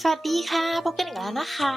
สวัสดีค่ะ พบกันอีกแล้วนะคะ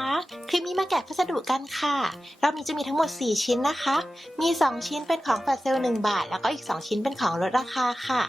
คลิปนี้มาแกะพัสดุกันค่ะ รอบนี้จะมีทั้งหมด 4 ชิ้นนะคะ มี 2 ชิ้นเป็นของแฟลชเซล1บาท แล้วก็อีก 2 ชิ้นเป็นของลดราคาค่ะ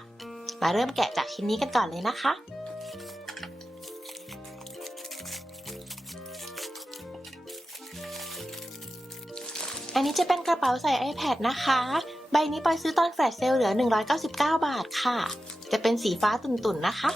มาเริ่มแกะจากชิ้นนี้กันก่อนเลยนะคะ อันนี้จะเป็นกระเป๋าใส่ iPad นะคะ ใบนี้ปอยซื้อตอนแฟลชเซลเหลือ 199 บาทค่ะ จะเป็นสีฟ้าตุ่นๆนะคะ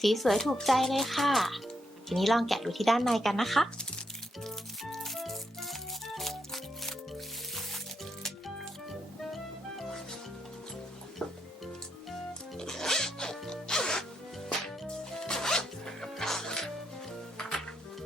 สีสวยถูกใจเลยค่ะ ทีนี้ลองแกะดูที่ด้านในกันนะคะ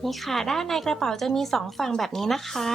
นี่ค่ะ ด้านในกระเป๋าจะมีสองฝั่งแบบนี้นะคะ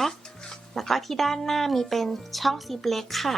แล้วก็ที่ด้านหน้ามีเป็นช่องซิปเล็กค่ะ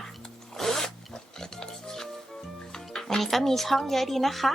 อันนี้ก็มีช่องเยอะดีนะคะ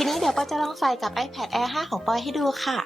ทีนี้เดี๋ยวปอจะลองใส่กับ iPad Air 5 ของปอยให้ดูค่ะ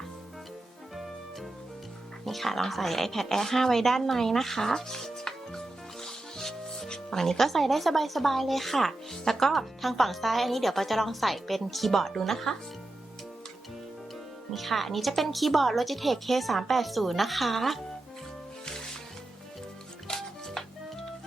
นี่ค่ะลองใส่ iPad Air 5 ไว้ด้านในนะคะฝั่งนี้ก็ใส่ได้สบายๆเลยค่ะ แล้วก็ทางฝั่งซ้ายอันนี้เดี๋ยวปอจะลองใส่เป็นคีย์บอร์ดดูนะคะนี่ค่ะอันนี้จะเป็นคีย์บอร์ด Logitech K380 นะคะ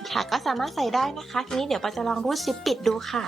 ค่ะก็สามารถใส่ได้นะคะ ทีนี้เดี๋ยวปอจะลองรูดซิปปิดดูค่ะ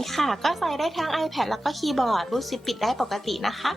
นี่ค่ะ ก็ใส่ได้ทั้ง iPad แล้วก็คีย์บอร์ดรูดซิปปิดได้ปกตินะคะ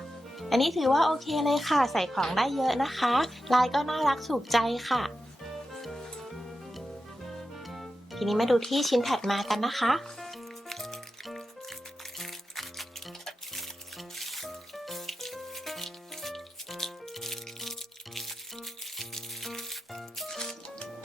อันนี้ถือว่าโอเคเลยค่ะ ใส่ของได้เยอะนะคะ ลายก็น่ารักถูกใจค่ะ ทีนี้มาดูที่ชิ้นถัดมากันนะคะ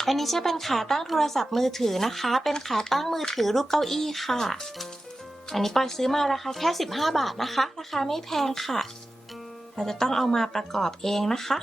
อันนี้จะเป็นขาตั้งโทรศัพท์มือถือนะคะ เป็นขาตั้งมือถือรูปเก้าอี้ค่ะ อันนี้ปอยซื้อมาราคาแค่ 15 บาทนะคะ ราคาไม่แพงค่ะ เราจะต้องเอามาประกอบเองนะคะ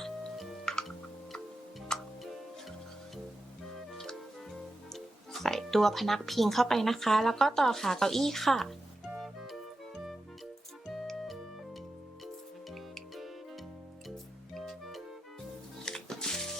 ใส่ตัวพนักพิงเข้าไปนะคะ แล้วก็ต่อขาเก้าอี้ค่ะ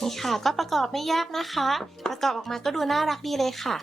นี่ค่ะก็ประกอบไม่ยากนะคะ ประกอบออกมาก็ดูน่ารักดีเลยค่ะ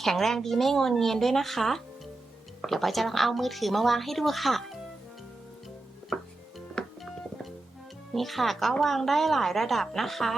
แข็งแรงดีไม่งนเงียนด้วยนะคะ เดี๋ยวปอยจะลองเอามือถือมาวางให้ดูค่ะ นี่ค่ะก็วางได้หลายระดับนะคะ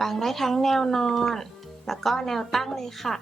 วางได้ทั้งแนวนอน แล้วก็แนวตั้งเลยค่ะ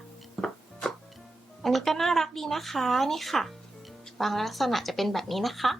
อันนี้ก็น่ารักดีนะคะนี่ค่ะ วางลักษณะจะเป็นแบบนี้นะคะ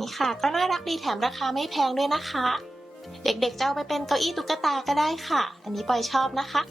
นี่ค่ะก็น่ารักดีแถมราคาไม่แพงด้วยนะคะ เด็กๆจะเอาไปเป็นเก้าอี้ตุ๊กตาก็ได้ค่ะ อันนี้ปอยชอบนะคะ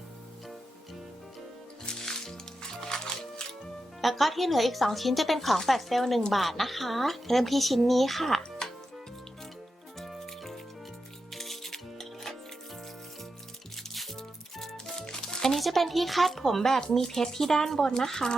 แล้วก็ที่เหลืออีก 2 ชิ้นจะเป็นของแฟลชเซลล์1บาทนะคะ เริ่มที่ชิ้นนี้ค่ะ อันนี้จะเป็นที่คาดผมแบบมีเพชรที่ด้านบนนะคะ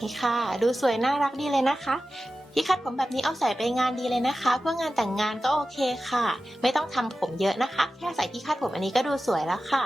นี่ค่ะ ดูสวยน่ารักดีเลยนะคะ ที่คาดผมแบบนี้เอาใส่ไปงานดีเลยนะคะ เพื่องานแต่งงานก็โอเคค่ะ ไม่ต้องทำผมเยอะนะคะ แค่ใส่ที่คาดผมอันนี้ก็ดูสวยแล้วค่ะ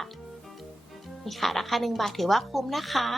นี่ค่ะ ราคาหนึ่งบาทถือว่าคุ้มนะคะ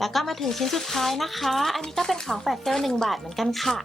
แล้วก็มาถึงชิ้นสุดท้ายนะคะ อันนี้ก็เป็นของแฟลชเซลหนึ่งบาทเหมือนกันค่ะ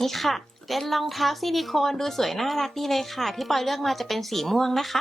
นี่ค่ะ เป็นรองเท้าซิลิโคนดูสวยน่ารักดีเลยค่ะ ที่ปอยเลือกมาจะเป็นสีม่วงนะคะ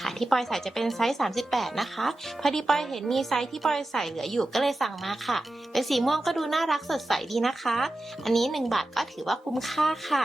ค่ะที่ปอยใส่จะเป็นไซส์ 38 นะคะ พอดีปอยเห็นมีไซส์ที่ปอยใส่เหลืออยู่ก็เลยสั่งมาค่ะ เป็นสีม่วงก็ดูน่ารักสดใสดีนะคะ อันนี้ 1 บาทก็ถือว่าคุ้มค่าค่ะ